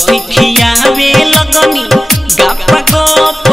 कथी लगनी। गप गप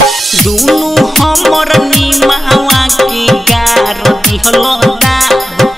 दोनों हमर निमावा के गार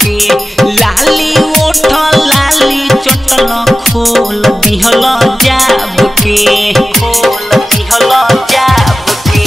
के लाली ओठ, लाली चटल खोल दिहलो जाब के। खोल दिहलो जाब के।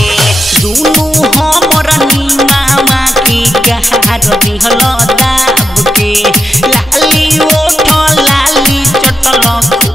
दोनों हमर निमावा के गार दिहलो दाब लाली ओठल लाली चटल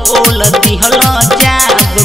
खोल दिहलो जाब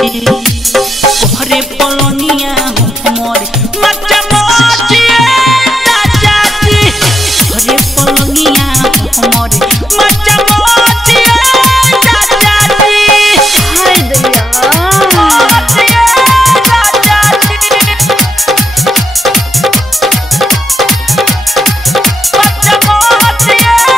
Thank you.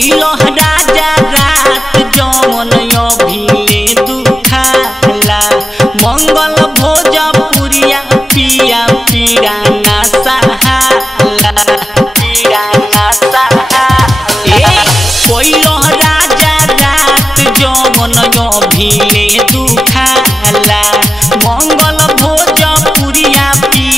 भैलो राजा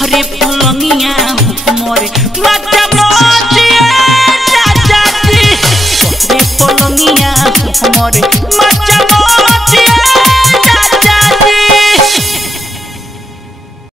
हरे फुलंगिया मोरे माता मोचिया चाचा की तोहरे फुलंगिया मोरे माता